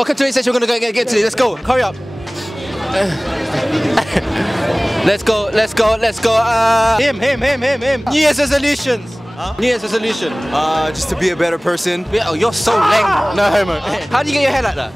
Welcome to the station. We're gonna go get, get to it. Let's go. Hurry up. let's go. Let's go. Let's go. Uh, him. Him. Him. Him. Him. New Year's resolutions. New Year's resolution. Uh, just to be a better person. Yeah, oh, you're so lame. No homo. How do you get your hair like that?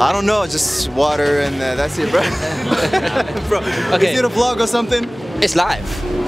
I don't know, just water and uh, that's it, bro. bro, Okay. is it a vlog or something? It's live.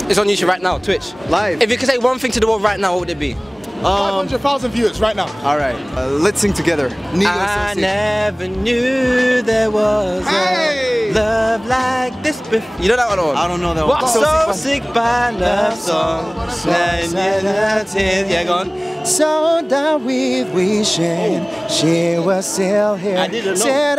It's on YouTube right now. Twitch. Live. If you could say one thing to the world right now, what would it be? Um, 500,000 viewers right now. all right, uh, let's sing together. Needless I never knew there was Hey! a love like this before. You know that one? Or? I don't know that What one. so, sick by love song? Yeah, go on. So done with wishing she was still here. I didn't know. Said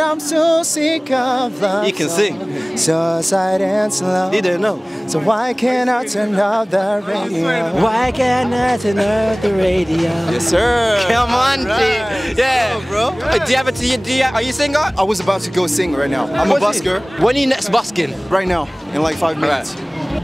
I'm so sick of love. You can sing. Suicide and slow. You didn't know. So why can't I turn off the radio? Why can't I turn off the radio? Yes, sir. Come on, Alright. G. Yeah. Let's bro. Uh, Do you have a? Do you, do you, are you a singer? I was about to go sing right now. I'm a What's it? busker When are you next busking? right now in like five Alright. minutes.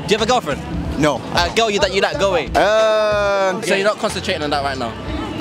Do you have a girlfriend? No. A girl you that you that go away. Uh, So you're not concentrating on that right now.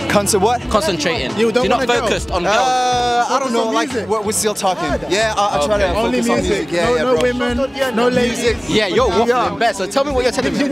concert what? Concentrating. You don't you're not want a girl? focused on girls. Uh, I don't know. Like music. we're, we're still talking. Yeah, I, I try to Okay. Only focus on music. music. Yeah, no yeah, no women, no ladies. yeah, you're waffling best. So tell me what you're telling me. Thank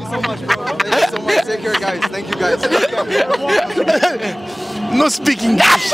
you so much, bro. Thank you so much. Take care, guys. Thank you, guys. No speaking English.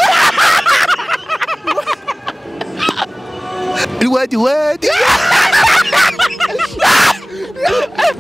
what, what?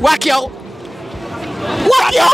Whack yo! Whack yo!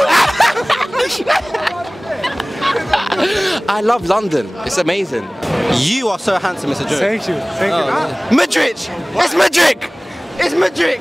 I love London. It's amazing. You are so handsome, Mr. Joe. Thank you. Thank you. Oh. Madrid! It's Madrid! It's Madrid!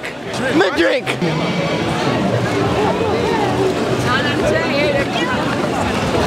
Madrid!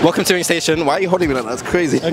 Welcome to Ring Station. Why are you holding me like that? That's crazy. Uh,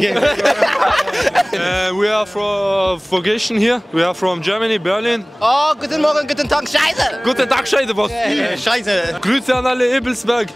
we are from Vogation here. We are from Germany, Berlin. Oh, guten Morgen, guten Tag, Scheiße! Guten Tag, Scheide, was? Scheiße! Grüße an alle Ebelsberg.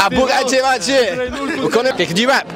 Abu Gachi Machi! Can you rap?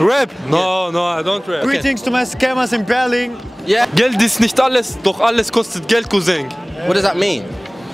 Rap? No, no, I don't rap. Greetings to my scammers in Berlin. Yeah. Geld ist nicht alles, doch alles kostet Geld, Cousin. What does that mean?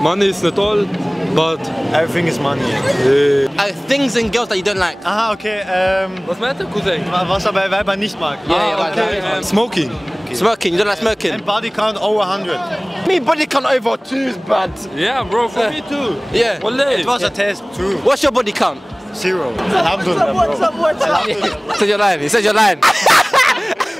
Money is not all, but... Everything is money. Uh, things and girls that you don't like. Aha, okay. Ähm, Was meint der Cousin? was er bei Weibern nicht mag. Yeah, yeah, right, Okay, right. ähm, Smoking. Smoking, you don't like smoking? And body count over 100. Me body count over two is bad. Yeah, bro, for me too. Yeah. Wallahi. It was a test. too. What's your body count? Zero. Alhamdulillah, bro. said you're lying. He said you're lying.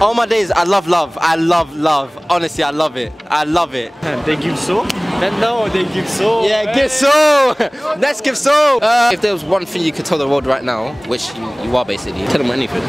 All my days, I love love. I love love. Honestly, I love it. I love it. They give so? Then no, they give so. Yeah, give so. Let's give so. Uh, if there was one thing you could tell the world right now, which you, you are basically, tell them anything.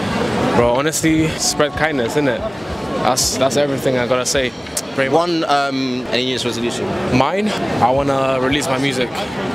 Bro, honestly, spread kindness, innit? That's that's everything I gotta say. Pretty. One um, any New Year's resolution. Mine, I wanna release my music.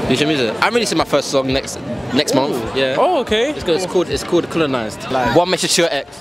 Use your music. I'm releasing my first song next next month. Yeah. Oh, okay. It's, good. it's called it's called colonized. One message to your ex.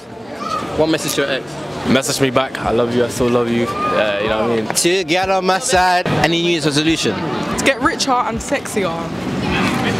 One message to your ex. Message me back. I love you. I still love you. Uh, you know what I mean? To get on my side. Any New Year's resolution? to get richer and sexier.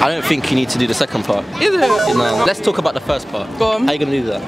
I don't think you need to do the second part. Is it? No. Let's talk about the first part. Go on. How you gonna do that?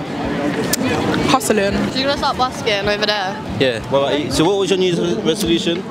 Hustling. So you're gonna start busking over there? Yeah. What about you? So what was your New Year's resolution?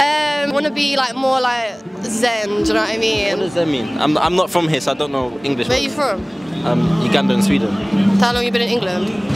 Um, wanna be like more like zen, do you know what I mean? What does that mean? I'm, I'm not from here, so I don't know English. Where are you from? Um, Uganda and Sweden. How long you been in England?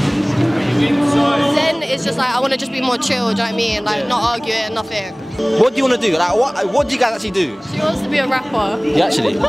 Zen is just like, I wanna just be more chill, do you know what I mean? Like not arguing, nothing. What do you want to do? Like, what, what do you guys actually do? She wants to be a rapper. You actually?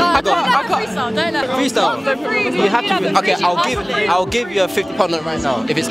No, I got- I can't freestyle, don't let Freestyle. You have to. Okay, I'll give I'll give you a 50 pound note right now. If it's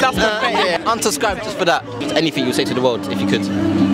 That's Uh, yeah, unsubscribe just for that. Anything you say to the world, if you could.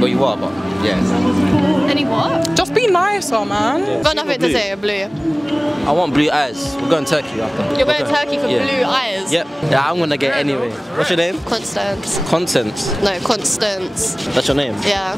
Well, you are, but yeah. Any what? Just be nicer, man. Got nothing to say, blue. I want blue eyes. We're going Turkey after. You're going to Turkey for Yeah. blue eyes? Yep. Yeah, I'm gonna get anyway. What's your name? Constance. Constance. No, Constance. That's your name. Yeah.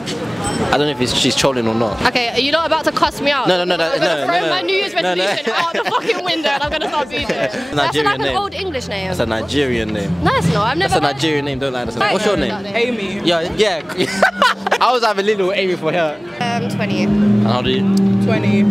I don't know if she's trolling or not. Okay, are you not about to cuss me out? No, no, no, no, I'm gonna no, throw no, no. my New Year's No, no. resolution out the fucking window and I'm gonna start beating it. That's Nigerian like an name. old English name. That's a Nigerian name. No, it's not. I've never That's a Nigerian name. Don't lie. That's a What's your name? Amy. Yeah, yeah. I was having a little Amy for her. Um, 20. And how do you? 20.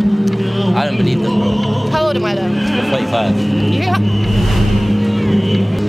I don't believe them, bro. How old am I then? You're 35. You ha-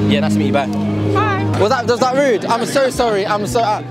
Yeah, that's me back. Hi. Was that was that rude? I'm so sorry. I'm so. Uh...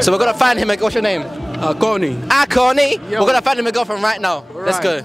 so we're gonna find him. What's your name? Uh, Connie. Ah, Connie. We're gonna find him a girlfriend right now. Let's go.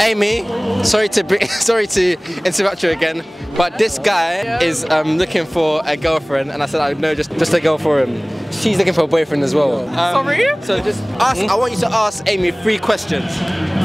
Amy, sorry to bring, sorry to interrupt you again, but this guy is um, looking for a girlfriend, and I said I know just just a girl for him. She's looking for a boyfriend as well. Um, Sorry? So just ask. I want you to ask Amy three questions.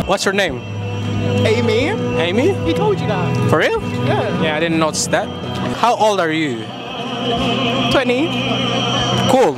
What's your name? Amy? Amy? He told you that. For real? Yeah. Yeah, I didn't notice that. How old are you? 20. Cool.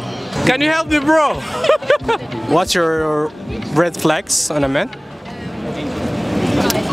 Can you help me, bro? What's your red flags on a man?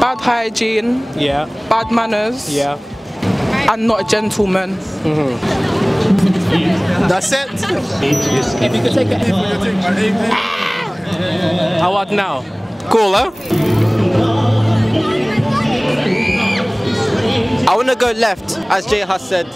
Bad hygiene, Yeah. bad manners, Yeah. and not a gentleman. Mm-hmm. That's it. How about now? Cool, huh? I want to go left, as Jay has said.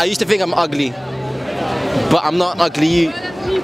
I used to think I'm ugly, but I'm not ugly. You,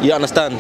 you understand?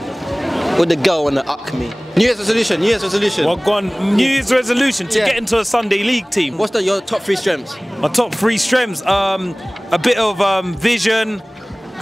With the girl wanna uck. New Year's resolution. New Year's resolution. Well, gone. New Year's resolution to Yeah. get into a Sunday League team. What's the, your top three strengths? My top three strengths, um, a bit of um, vision,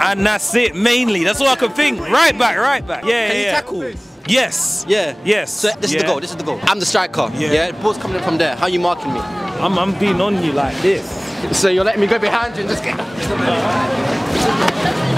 and that's it. Mainly, that's all I can think. Right back, right back. Yeah, Can yeah. you tackle? Yes. Yeah. Yes. So this is Yeah. the goal. This is the goal. I'm the striker. Yeah. Yeah. Ball's coming in from there. How are you marking me? I'm, I'm being on you like this. So you're letting me go behind you and just get.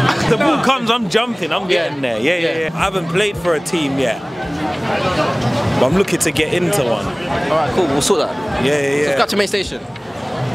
The ball comes, I'm jumping. I'm Yeah. getting there. Yeah, yeah, Yeah. yeah. I haven't played for a team yet, but I'm looking to get into one. All right, cool. We'll sort that. Yeah, yeah, Let's yeah. go to main station.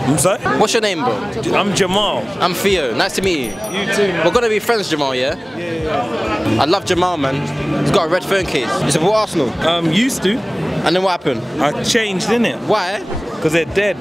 I'm sorry. What's your name, bro? I'm Jamal. I'm Theo. Nice to meet you. You too. We're gonna be friends, Jamal. Yeah. Yeah. I love Jamal, man. He's got a red phone case. You support Arsenal. Um, used to. And then what happened? I changed in it Why? because they're dead.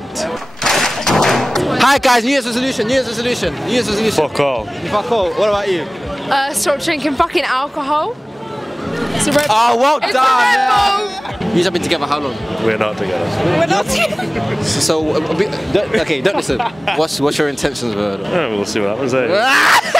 Hi guys, New Year's resolution. New Year's resolution. New Year's resolution. Fuck off. Fuck all. What about you? Uh, stop drinking fucking alcohol. It's a red Oh, well It's a done. Red yeah. You have been together how long? We're not together. We're not together. So, uh, be- don't, okay, don't listen. What's what's your intentions with her? we'll see what happens. eh?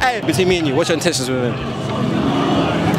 Hey, between me and you, what's your intentions with him?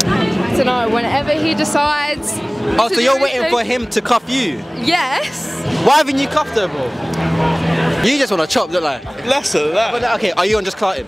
I don't know. Whenever he decides. Oh, so you're waiting for him to cuff you? Yes. Why haven't you cuffed her, bro? You just want to chop, don't lie. Less of that. But okay, are you on just clarting?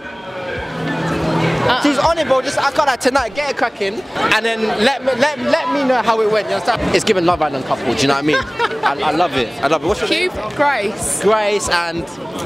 She's on it, bro. Just I got that tonight. Get it cracking, and then let me let, let me know how it went. You understand? It's giving Love Island couple. Do you know what I mean? I, I love it. I love it. What's your name? Cube Grace. Grace and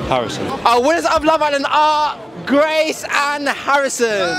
Harrison. our winners of Love Island are Grace and Harrison.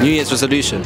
New Year's resolution.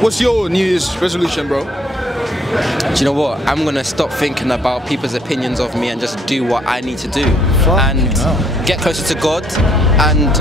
What's your New Year's resolution, bro? Do you know what? I'm gonna stop thinking about people's opinions of me and just do what I need to do and get closer to God and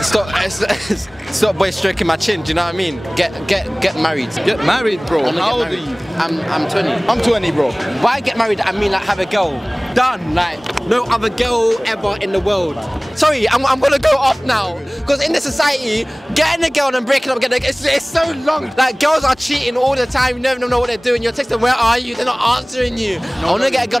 stop stop boy stroking my chin. Do you know what I mean? Get get get married. Get married, bro. How old are you? I'm I'm 20. I'm 20, bro. Why get married? I mean like have a girl. Done. Like no other girl ever in the world. Sorry, I'm, I'm gonna go off now because in this society, getting a girl and breaking up, getting a, it's, it's so long. Like girls are cheating all the time. You never know what they're doing. You're texting, where are you? They're not answering you. I wanna get a girl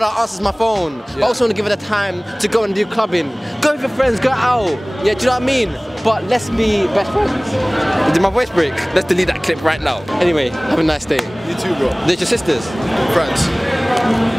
that answers my phone. But I also wanna give her the time to go and do clubbing. Go with your friends. Go out. Yeah, do you know what I mean? But let's be best friends. Did my voice break? Let's delete that clip right now. Anyway, have a nice day. You too, bro. They're your sisters. Friends.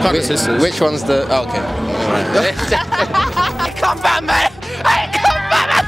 Kind Which, sisters. which one's the? Oh, okay. Alright. come back, man. Hey, come back.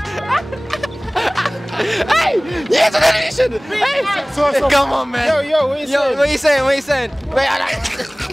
hey, yes, resolution. Hey, come on, man. Yo, yo, what you Yo, saying? what you saying? What are you saying? Wait, I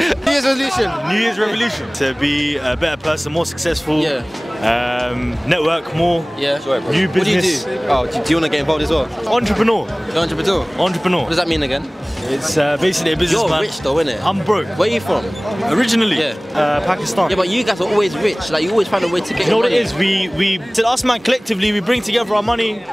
New Year's resolution. New Year's revolution to be a better person, more successful. Yeah. Um, network more. Yeah. New What do you business. do? Oh, do, do you want to get involved as well? Entrepreneur. You're entrepreneur. What does that mean again? It's uh, basically a business. You're businessman. rich though, isn't it? I'm broke. Where are you from? Originally, Yeah. uh, Pakistan. Yeah, but you guys are always rich. Like you always find a way to get. you know what it money. is? We we to us man collectively we bring together our money.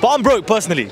But I'm broke personally.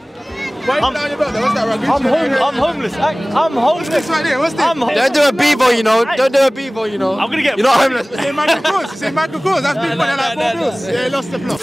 Why I'm- down your belt? What's that, rugby? I'm home, I'm homeless. I, I'm homeless. What's this right there? What's this? I'm Don't do a bevo, you know. Don't do a bevo, you know. I'm gonna get- You're not homeless. Say Michael Kors. Say Michael Kors. That's big money like four bills. Yeah, lost the plot.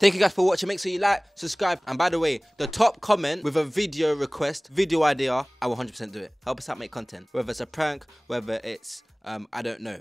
Thank you guys for watching. Make sure you like, subscribe, and by the way, the top comment with a video request, video idea, I will 100% do it. Help us out make content. Whether it's a prank, whether it's, um, I don't know.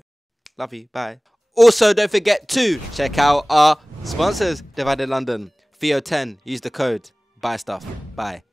Love you. Bye. Also, don't forget to check out our sponsors, Divided London. Theo10, use the code, buy stuff. Bye.